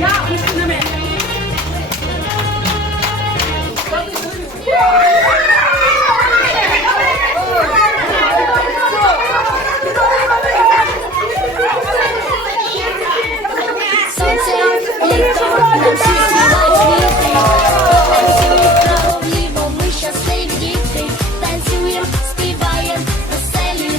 Я вийшли на мене! Сонце,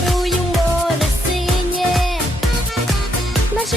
подарую море синє, наше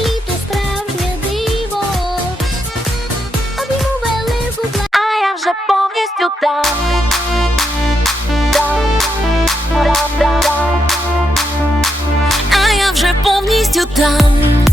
А я вже повністю там. Вже повністю там,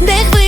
де хвилі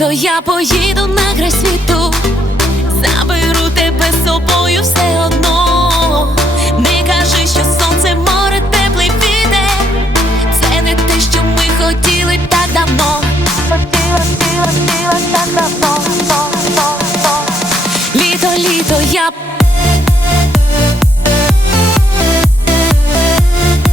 Літо, я поїду на край світу, заберу тебе з собою все одно.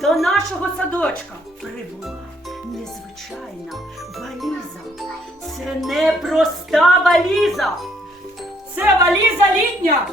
До нашого садочка прибула незвичайна валіза. Це не проста валіза. Це валіза літня.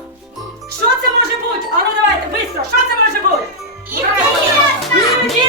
Що це може бути? А ну давайте, швидко, що це може бути? І ні,